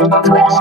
West,